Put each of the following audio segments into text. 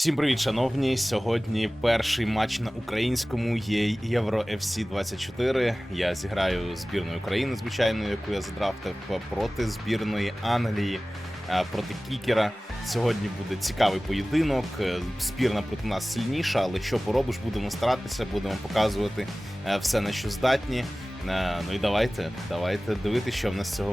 Всім привіт, шановні! Сьогодні перший матч на українському є Євро FC 24. Я зіграю збірною України, звичайно, яку я задрафтив проти збірної Англії, е, проти Кікера. Сьогодні буде цікавий поєдинок. Е, Збірна проти нас сильніша, але що поробиш, будемо старатися, будемо показувати е, все на що здатні. Е, Ну і давайте, давайте дивитися, що в нас з цього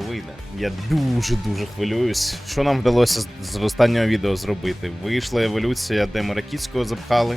вийде. Я дуже дуже хвилююсь. Що нам вдалося з- останнього відео зробити? Вийшла еволюція, де ми Ракіцького запхали.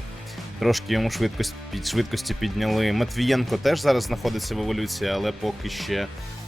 Трошки йому швидкость під швидкості підняли. Матвієнко теж зараз знаходиться в еволюції, але поки ще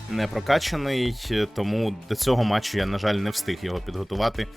не прокачаний. Тому до цього матчу я, на жаль, не встиг його підготувати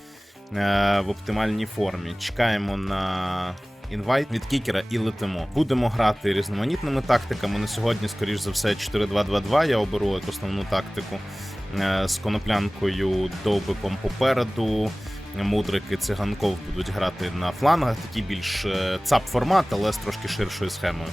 е, в оптимальній формі. Чекаємо на інвайт від кікера і летимо. Будемо грати різноманітними тактиками. На сьогодні, скоріш за все, 4-2-2-2 я оберу як основну тактику е, з коноплянкою довбиком попереду. Мудрики циганков будуть грати на флангах, такий більш е, цап формат, але з трошки ширшою схемою.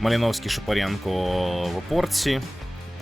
Маліновський Шапаренко в опорці.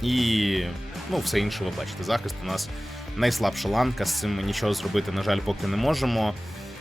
І ну, все інше, ви бачите. Захист у нас найслабша ланка. З цим ми нічого зробити, на жаль, поки не можемо.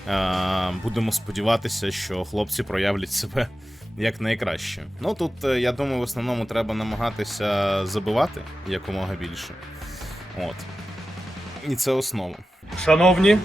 Е, Будемо сподіватися, що хлопці проявлять себе як найкраще. Ну тут, е, я думаю, в основному треба намагатися забивати якомога більше. От. І це основа. Шановні,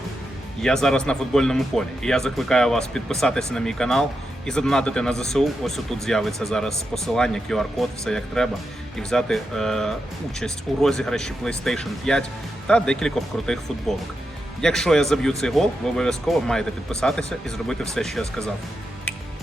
я зараз на футбольному полі, і я закликаю вас підписатися на мій канал і задонатити на ЗСУ. Ось тут з'явиться зараз посилання, QR-код, все як треба, і взяти е, участь у розіграші PlayStation 5 та декількох крутих футболок. Якщо я заб'ю цей гол, ви обов'язково маєте підписатися і зробити все, що я сказав.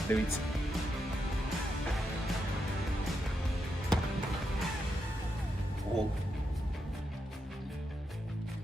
Дивіться.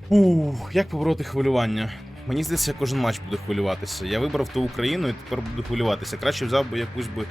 Ух, як побороти хвилювання? Мені здається, кожен матч буду хвилюватися. Я вибрав ту Україну і тепер буду хвилюватися. Краще взяв би якусь би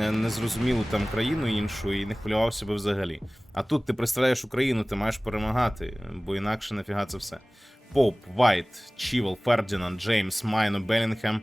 е, незрозумілу там країну іншу і не хвилювався би взагалі. А тут ти представляєш Україну, ти маєш перемагати, бо інакше нафіга це все. Поп, Вайт, Чівел, Фердінанд, Джеймс, Майно, Белінгем,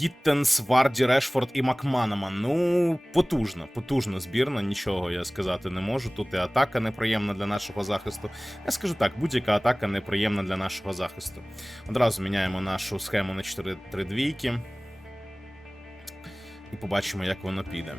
Гіттенс, Варді, Решфорд і Макманаман. Ну, потужна, потужна збірна, нічого я сказати не можу. Тут і атака неприємна для нашого захисту. Я скажу так, будь-яка атака неприємна для нашого захисту. Одразу міняємо нашу схему на 4-3 двійки. І побачимо, як воно піде.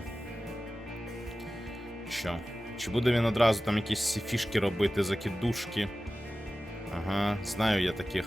Що? Чи буде він одразу там якісь фішки робити, закидушки? Ага, знаю я таких.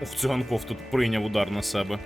Ух, циганков тут прийняв удар на себе.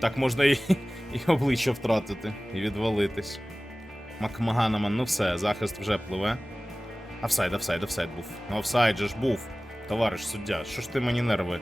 Так можна і, і обличчя втратити, і відвалитись. Макмаганаман, ну все, захист вже пливе. Офсайд, офсайд, офсайд був. Ну офсайд же ж був. Товариш суддя, що ж ти мені нерви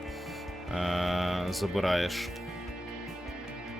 е- забираєш?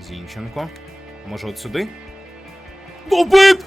Зінченко. Може от сюди? Довбик!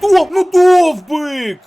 Дов, ну довбик!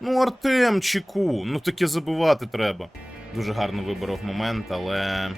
Ну, Артемчику, ну таке забивати треба. Дуже гарно виборов момент, але,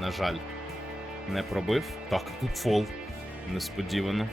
на жаль, не пробив. Так, тут фол. Несподівано.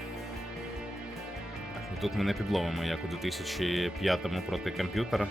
Ну тут ми не підловимо, як у 2005-му проти комп'ютера.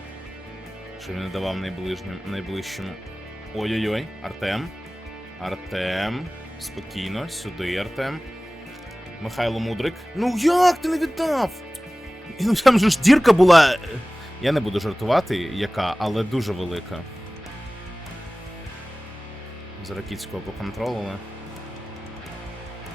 Що він не давав найближчому. Ой-ой-ой, Артем. Артем. Спокійно, сюди, Артем. Михайло Мудрик. Ну як ти не віддав? Ну там же ж дірка була. Я не буду жартувати, яка, але дуже велика. З Ракіцького поконтролили.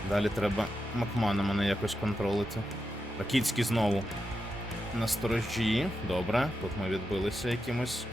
Далі треба Макмана мене якось контролити. Ракіцький знову на сторожі. Добре, тут ми відбилися якимось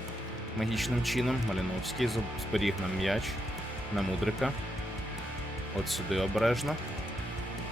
магічним чином. Маліновський зберіг нам м'яч на Мудрика. От сюди обережно.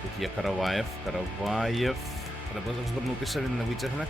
Тут є Караваєв. Караваєв. Треба розвернутися, він не витягне.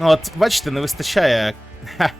Ну от, бачите, не вистачає. Ха,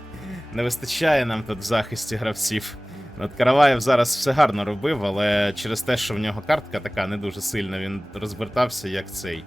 не вистачає нам тут в захисті гравців. От Караваєв зараз все гарно робив, але через те, що в нього картка така не дуже сильна, він розвертався як цей.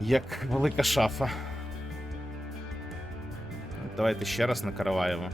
Як велика шафа. Давайте ще раз на Караваєва.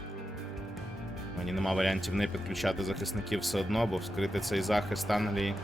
Мені нема варіантів не підключати захисників все одно, бо вскрити цей захист Англії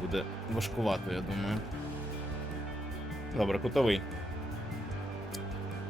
буде важкувато, я думаю. Добре, кутовий.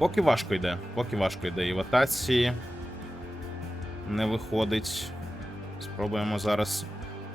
Поки важко йде, поки важко йде. І в атаці не виходить. Спробуємо зараз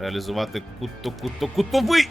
реалізувати куто куто кутовий.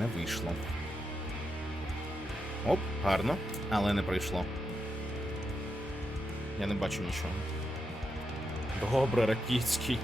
Не вийшло. Оп, гарно, але не пройшло. Я не бачу нічого. Добре, Ракіцький.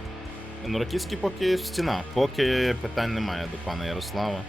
Ну, Ракіцький поки стіна. Поки питань немає до пана Ярослава.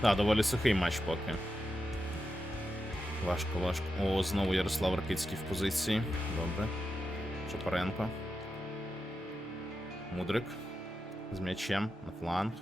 Так, доволі сухий матч поки. Важко, важко. О, знову Ярослав Ракицький в позиції. Добре. Чапаренко. Мудрик. З м'ячем на фланг.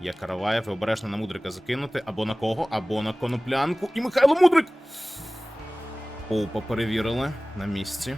Є Караваєв. І обережно на Мудрика закинути. Або на кого, або на коноплянку. І Михайло Мудрик! Поупа перевірили на місці.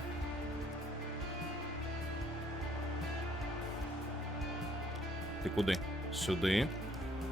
Ти куди? Сюди.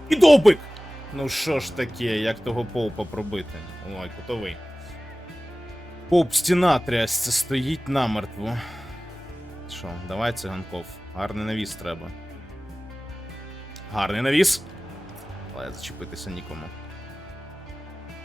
І довбик! Ну що ж таке, як того Поупа пробити? Ой, кутовий. Поуп стіна трясся, стоїть намертво. Що, давай циганков. Гарний навіс треба. Гарний навіс. Але зачепитися нікому.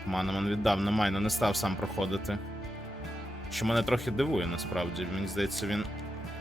Манеман віддав на майно, не став сам проходити. Що мене трохи дивує, насправді. Мені здається, він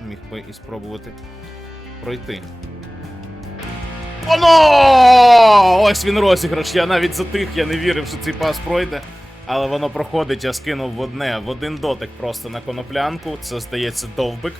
міг би і спробувати пройти. Оно! Ось він розіграш. Я навіть затих, я не вірив, що цей пас пройде. Але воно проходить, я скинув в одне, в один дотик просто на коноплянку. Це здається довбик.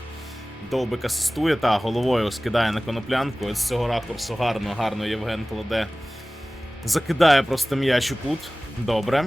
Довбик асистує, та головою скидає на коноплянку. Ось з цього ракурсу гарно, гарно Євген кладе. Закидає просто м'яч у кут. Добре.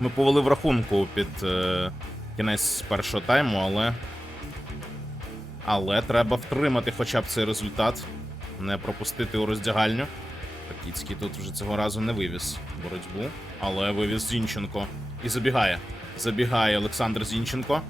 Ми повели в рахунку під е, кінець першого тайму, але. Але треба втримати хоча б цей результат. Не пропустити у роздягальню. Ракіцький тут вже цього разу не вивіз боротьбу, але вивіз Зінченко. І забігає. Забігає Олександр Зінченко.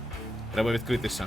Треба відкритися.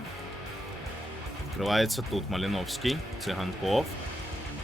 Відкривається тут Маліновський. Циганков.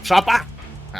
Шапа! А,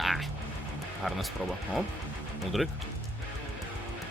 гарна спроба. Оп. Мудрик.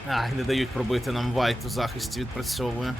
Ай, не дають пробити нам Вайт у захисті відпрацьовує.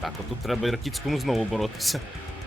Так, отут треба Ракіцькому знову боротися.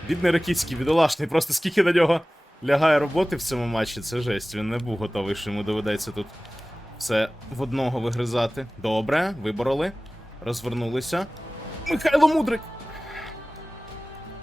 Бідний Ракіцький, бідолашний, просто скільки на нього лягає роботи в цьому матчі, це жесть. Він не був готовий, що йому доведеться тут все в одного вигризати. Добре, вибороли. Розвернулися. Михайло Мудрик!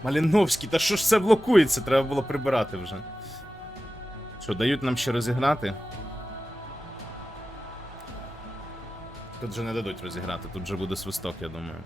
Маліновський, та що ж це блокується? Треба було прибирати вже. Що, дають нам ще розігнати? Тут же не дадуть розіграти, тут же буде свисток, я думаю.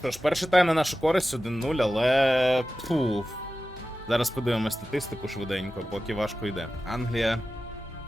Що ж, перший тайм на нашу користь 1-0, але. Фу. Зараз подивимося статистику швиденько, поки важко йде. Англія.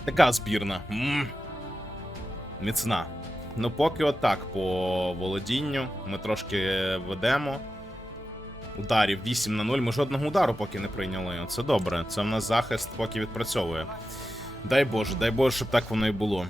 Така збірна. м Міцна. Ну, поки отак по володінню. Ми трошки ведемо. Ударів 8 на 0. Ми жодного удару поки не прийняли. Це добре. Це в нас захист поки відпрацьовує. Дай Боже, дай Боже, щоб так воно і було.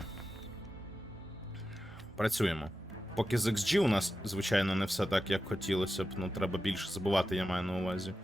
Працюємо. Поки з XG у нас, звичайно, не все так, як хотілося б. Ну, треба більше забувати, я маю на увазі.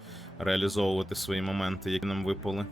Реалізовувати свої моменти, які нам випали.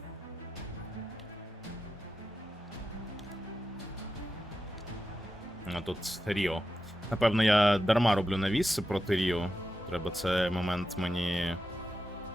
А тут Ріо. Напевно, я дарма роблю навіси проти Ріо. Треба цей момент мені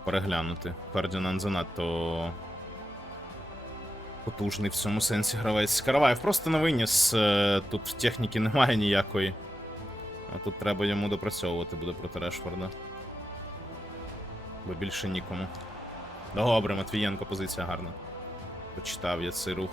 переглянути. Фердінанд занадто потужний в цьому сенсі гравець. Караваєв просто не виніс. е, Тут техніки немає ніякої. А тут треба йому допрацьовувати буде проти Решфорда. Бо більше нікому. Добре, Матвієнко, позиція гарна. Почитав я цей рух.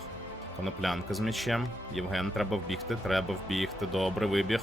Коноплянка з м'ячем. Євген, треба вбігти, треба вбігти. Добре, вибіг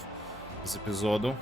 з епізоду.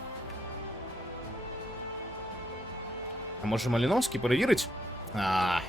А може Маліновський перевірить? А.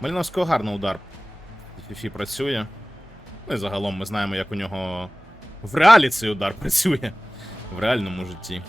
Маліновського гарний удар. Фіфі працює. Ну і загалом ми знаємо, як у нього в реалі цей удар працює. В реальному житті.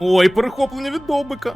Ой, перехоплення від Довбика.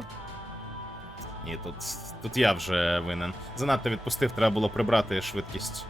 Ні, тут, тут я вже винен. Занадто відпустив, треба було прибрати швидкість.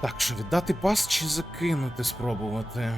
Так, що віддати пас чи закинути спробувати?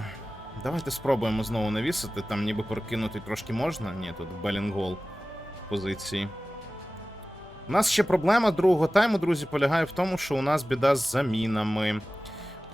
Давайте спробуємо знову навісити. Там ніби перекинути трошки можна. Ні, тут Белінгол позиції. У нас ще проблема другого тайму, друзі, полягає в тому, що у нас біда з замінами.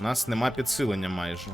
У нас нема підсилення майже.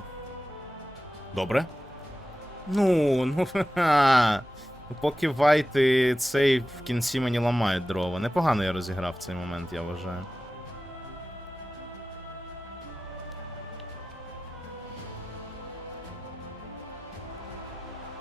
Добре. Ну, ну ха-ха. Ну, Поки вайти цей в кінці мені ламають дрова. Непогано я розіграв цей момент, я вважаю.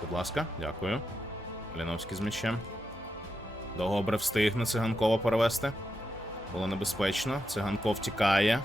Будь ласка, дякую. Ліновський з м'ячем. Добре, встигне циганкова перевести. Було небезпечно. Циганков тікає.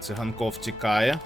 Циганков тікає.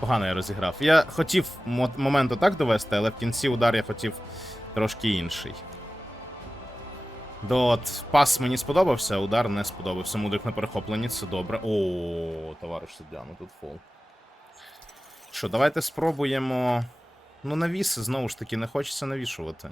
Погано я розіграв. Я хотів мо- момент отак довести, але в кінці удар я хотів трошки інший. До от пас мені сподобався, удар не сподобався. Мудрик на перехопленні, це добре. О, товариш суддя, ну тут фол. Що, давайте спробуємо. Ну, навіси, знову ж таки, не хочеться навішувати.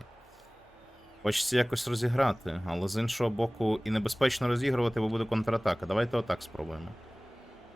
Хочеться якось розіграти, але з іншого боку, і небезпечно розігрувати, бо буде контратака. Давайте отак спробуємо.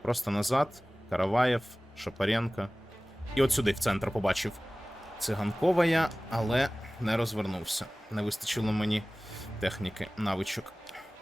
Просто назад, Караваєв, Шапаренко. І от сюди в центр побачив. Циганкова я, але не розвернувся. Не вистачило мені техніки, навичок.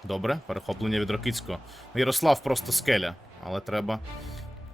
Добре, перехоплення від Рокицького. Ну, Ярослав просто скеля, але треба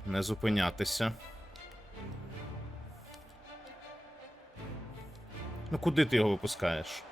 не зупинятися. Ну куди ти його випускаєш?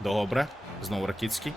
Добре. Знову Ракіцький.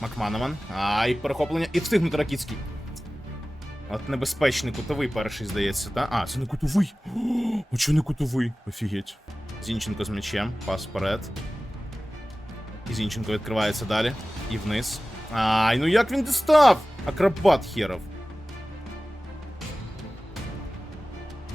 Макманаман. Ай, перехоплення. І встигнути Ракіцький. От небезпечний кутовий перший, здається, так? А, це не кутовий. О, чого не кутовий? Офігеть. Зінченко з м'ячем. Пас вперед. І Зінченко відкривається далі. І вниз. Ай, ну як він дістав? Акробат херов.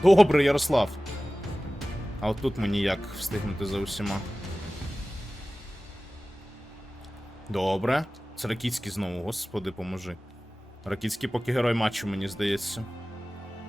Добре, Ярослав. А от тут мені як встигнути за усіма. Добре. Це знову, господи, поможи. Ракіцький поки герой матчу, мені здається.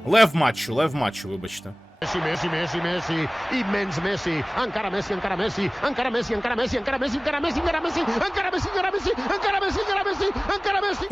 Лев матчу, лев матчу, вибачте. Messi, Messi, Messi, Messi, immens Messi, encara Messi, encara Messi, encara Messi, encara Messi, encara Messi, encara Messi, encara Messi, encara Messi, encara Messi, encara Messi, encara Messi, encara Messi.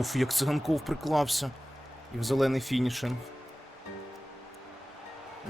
Уф, як циганков приклався. І в зелений фінішем.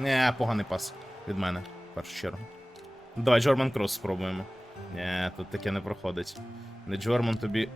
Не, поганий пас від мене, в першу чергу. Давай, Джорман Крос спробуємо. Не, тут таке не проходить. Не Джорман тобі.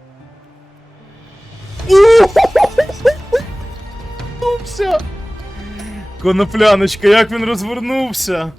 Розвернувся! Конопляночка, як він розвернувся!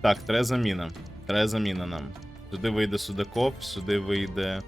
Так, треба заміна. Треба заміна нам. Сюди вийде Судаков, сюди вийде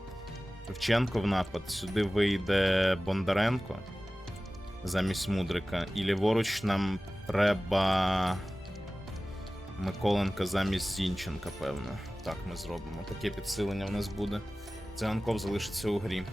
Шевченко в напад, сюди вийде Бондаренко замість Мудрика. І ліворуч нам треба Миколенка замість Зінченка, певно. Так ми зробимо. Таке підсилення в нас буде. Циганков залишиться у грі.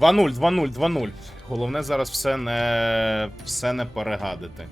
2-0, 2-0, 2-0. Головне зараз все не все не перегадити.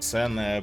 Все не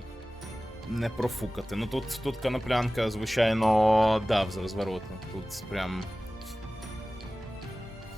не профукати. Ну тут, тут коноплянка, звичайно, дав з розвороту. Тут прям.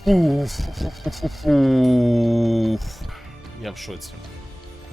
Уф. Я в шоці.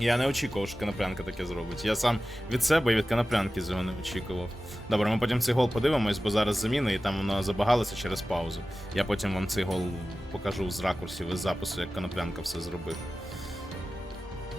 Я не очікував, що коноплянка таке зробить. Я сам від себе і від коноплянки цього не очікував. Добре, ми потім цей гол подивимось, бо зараз заміна, і там воно забагалося через паузу. Я потім вам цей гол покажу з ракурсів із запису, як коноплянка все зробив.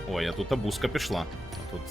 Ой, а тут абузка пішла. А тут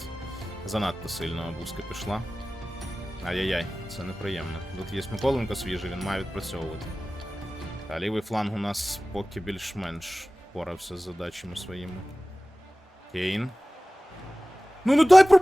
занадто сильно абузка пішла. Ай-яй-яй, це неприємно. Тут є Миколенко свіжий, він має відпрацьовувати. Та лівий фланг у нас поки більш-менш порався з задачами своїми. Кейн. Ну ну дай про.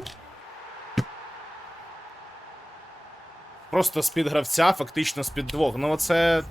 Просто з-під гравця, фактично з-під двох. Ну це.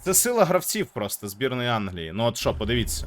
Це сила гравців просто збірної Англії. Ну от що, подивіться.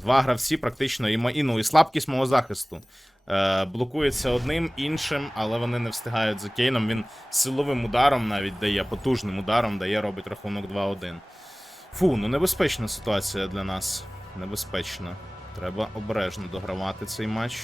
Два гравці практично і, і, ну, і слабкість мого захисту. Е, блокується одним, іншим, але вони не встигають за Кейном. Він силовим ударом навіть дає, потужним ударом дає, робить рахунок 2-1. Фу, ну небезпечна ситуація для нас. Небезпечна. Треба обережно догравати цей матч.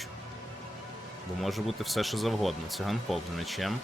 Бо може бути все, що завгодно. Циганков з м'ячем.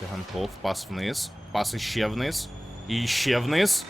Циганков, пас вниз. Пас іще вниз. І ще вниз.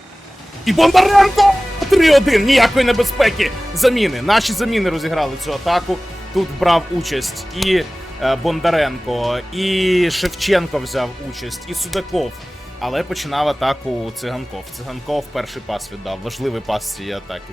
І Бондаренко! 3-1! Ніякої небезпеки! Заміни. Наші заміни розіграли цю атаку. Тут брав участь і е, Бондаренко, і Шевченко взяв участь, і Судаков. Але починав атаку Циганков. Циганков перший пас віддав. Важливий пас цієї атаки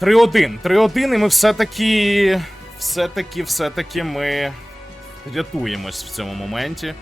дуже. 3-1. 3-1, і ми все-таки. Все-таки, все-таки ми рятуємось в цьому моменті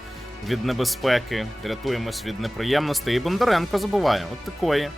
від небезпеки, рятуємось від неприємностей. І Бондаренко забуває. От такої.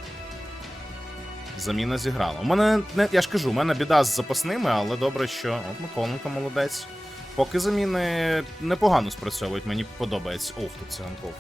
Заміна зіграла. У мене не я ж кажу, у мене біда з запасними, але добре, що от Миколенко молодець. Поки заміни непогано спрацьовують, мені подобається. Ох, тут циганков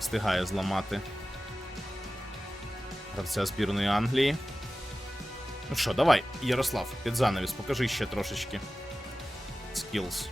встигає зламати гравця збірної Англії. Ну що, давай, Ярослав, під занавіс, покажи ще трошечки. Скілз.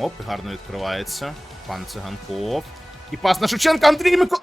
Оп, гарно відкривається. Пан Циганков. І пас на Шевченка Андрій Мико.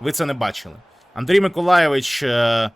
Ви це не бачили. Андрій Миколаєвич е,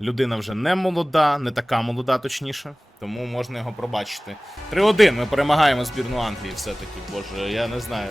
людина вже не молода, не така молода, точніше. Тому можна його пробачити. 3-1. Ми перемагаємо збірну Англії все-таки. Боже, я не знаю.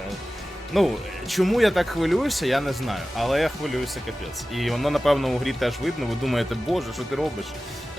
Ну, чому я так хвилююся, я не знаю. Але я хвилююся капець. І воно, напевно, у грі теж видно. Ви думаєте, боже, що ти робиш?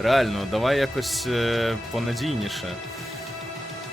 Реально, давай якось е, понадійніше.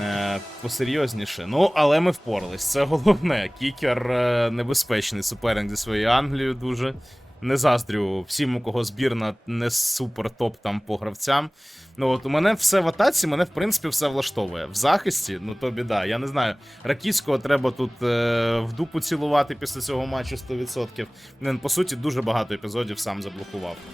Е, посерйозніше. Ну, але ми впорались. Це головне. Кікер е, небезпечний суперник зі своєю Англією дуже. Не заздрю всім, у кого збірна не супер топ там по гравцям. Ну от у мене все в атаці, мене в принципі все влаштовує. В захисті, ну то біда. Я не знаю. Раківського треба тут е, в дупу цілувати після цього матчу 100%. Він, по суті, дуже багато епізодів сам заблокував.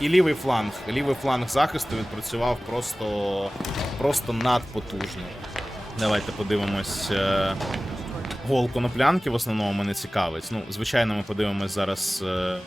І лівий фланг. Лівий фланг захисту відпрацював просто, просто надпотужно. Давайте подивимось. Е, гол коноплянки в основному мене цікавить. Ну, звичайно, ми подивимось зараз е,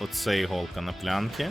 оцей гол коноплянки.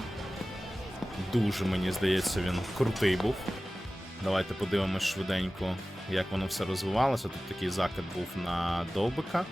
Дуже, мені здається, він крутий був. Давайте подивимось швиденько, як воно все розвивалося. Тут такий закид був на Довбика.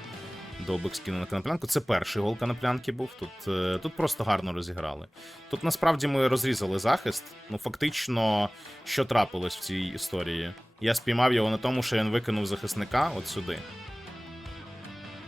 Довбик скинув на коноплянку. Це перший гол коноплянки був. Тут, е, тут просто гарно розіграли. Тут насправді ми розрізали захист. Ну, фактично, що трапилось в цій історії? Я спіймав його на тому, що він викинув захисника от сюди.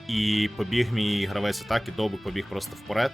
І побіг мій гравець атаки, Довбик побіг просто вперед.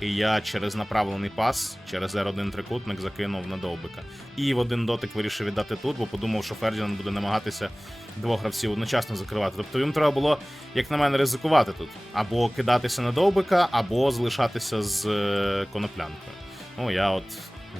І я через направлений пас, через R1 трикутник закинув на Довбика. І в один дотик вирішив віддати тут, бо подумав, що Фердінанд буде намагатися двох гравців одночасно закривати. Тобто їм треба було, як на мене, ризикувати тут. Або кидатися на Довбика, або залишатися з е, коноплянкою. Ну, я от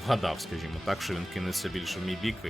вгадав, скажімо так, що він кинеться більше в мій бік і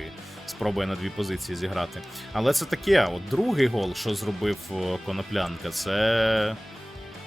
спробує на дві позиції зіграти. Але це таке, от другий гол, що зробив коноплянка, це.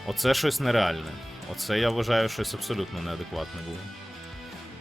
Оце щось нереальне. Оце я вважаю щось абсолютно неадекватне було.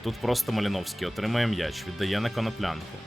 Тут просто Маліновський отримує м'яч, віддає на коноплянку.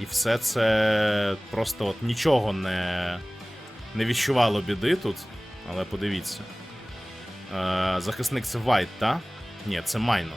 І все це просто от нічого не, не відчувало біди тут. Але подивіться. Е, захисник це Вайт, та? Ні, це Майно.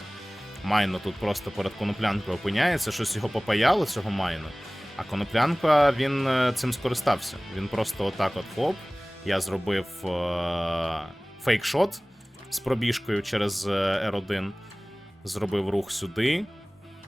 Майно тут просто перед коноплянкою опиняється, щось його попаяло, цього Майно. А коноплянка він е, цим скористався. Він просто отак от хоп. Я зробив е- фейкшот з пробіжкою через е, R1. Зробив рух сюди,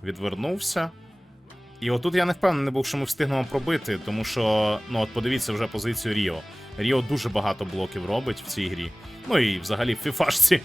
відвернувся. І отут я не впевнений був, що ми встигнемо пробити, тому що, ну от подивіться вже позицію Ріо. Ріо дуже багато блоків робить в цій грі. Ну і взагалі в фіфашці.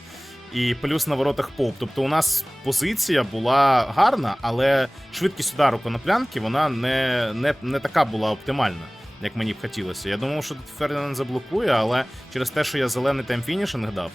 І плюс на воротах поп. Тобто у нас позиція була гарна, але швидкість удару коноплянки вона не, не, не така була оптимальна, як мені б хотілося. Я думав, що Фердинанд заблокує, але через те, що я зелений таймфінішинг дав,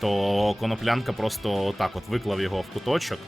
то коноплянка просто отак от виклав його в куточок.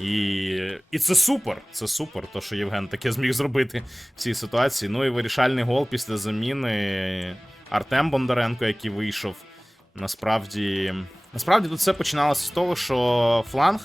І, і це супер. Це супер, то що Євген таке зміг зробити в цій ситуації. Ну і вирішальний гол після заміни Артем Бондаренко, який вийшов. Насправді, насправді тут все починалося з того, що фланг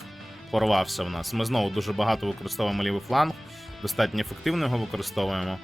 порвався в нас. Ми знову дуже багато використовуємо лівий фланг, достатньо ефективно його використовуємо.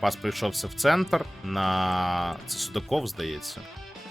Пас прийшовся в центр на це Судаков, здається.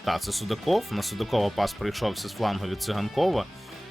Так, це Судаков. На Судакова пас прийшовся з флангу від Циганкова.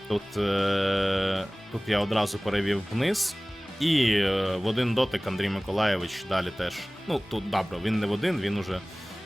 Тут, е... тут я одразу перевів вниз. І е... в один дотик Андрій Миколаєвич далі теж. Ну, тут добре, він не в один, він уже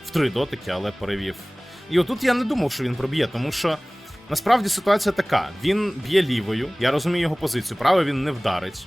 в три дотики, але перевів. І отут я не думав, що він проб'є, тому що насправді ситуація така: він б'є лівою, я розумію його позицію, правою він не вдарить.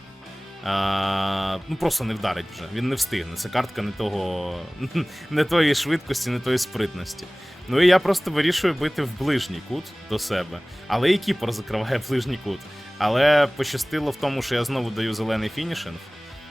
А, ну просто не вдарить вже, він не встигне. Це картка не того, не тої швидкості, не тої спритності. Ну і я просто вирішую бити в ближній кут до себе. Але і кіпер закриває ближній кут. Але пощастило в тому, що я знову даю зелений фінішинг.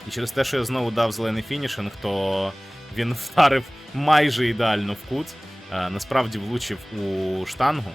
І через те, що я знову дав зелений фінішинг, то він вдарив майже ідеально в кут. Е, насправді влучив у штангу,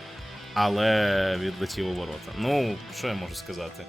але відлетів у ворота. Ну, що я можу сказати?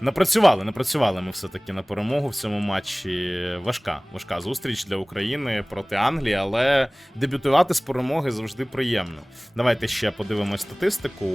Напрацювали, напрацювали ми все-таки на перемогу в цьому матчі. Важка, важка зустріч для України проти Англії, але дебютувати з перемоги завжди приємно. Давайте ще подивимось статистику.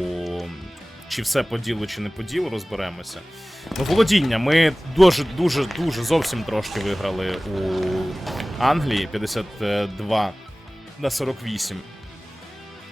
Чи все по ділу, чи не по ділу, розберемося. Ну, володіння. Ми дуже, дуже, дуже зовсім трошки виграли у Англії 52 на 48.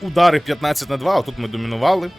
Удари 15 на 2, а тут ми домінували.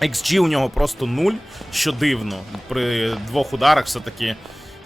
XG у нього просто 0, що дивно. При двох ударах все-таки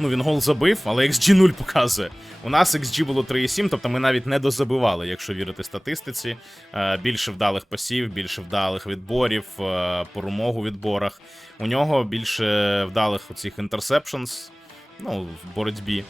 Ну, він гол забив, але XG 0 показує. У нас XG було 3,7, тобто ми навіть не дозабивали, якщо вірити статистиці. Е, більше вдалих пасів, більше вдалих відборів, е, порумог у відборах. У нього більше вдалих оцих interceptions, ну, в боротьбі.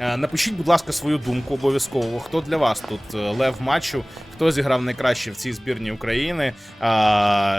Е, Напишіть, будь ласка, свою думку обов'язково. Хто для вас тут е, лев матчу? Хто зіграв найкраще в цій збірні України?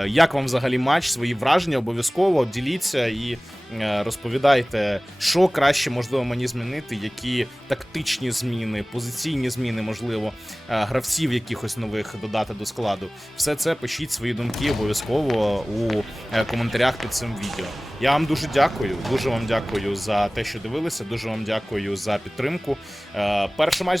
Як вам взагалі матч? Свої враження обов'язково діліться і е, розповідайте, що краще можливо мені змінити, які тактичні зміни, позиційні зміни, можливо, е, гравців якихось нових додати до складу. Все це пишіть свої думки обов'язково у е, коментарях під цим відео. Я вам дуже дякую. Дуже вам дякую за те, що дивилися. Дуже вам дякую за підтримку. Е, Перший матч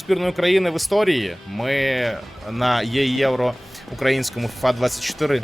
збірної України в історії. Ми на євро українському FIFA 24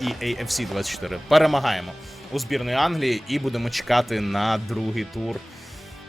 і AFC 24 перемагаємо у збірної Англії і будемо чекати на другий тур.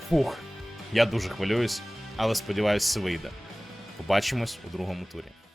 Фух, я дуже хвилююсь, але сподіваюся, все вийде. Побачимось у другому турі.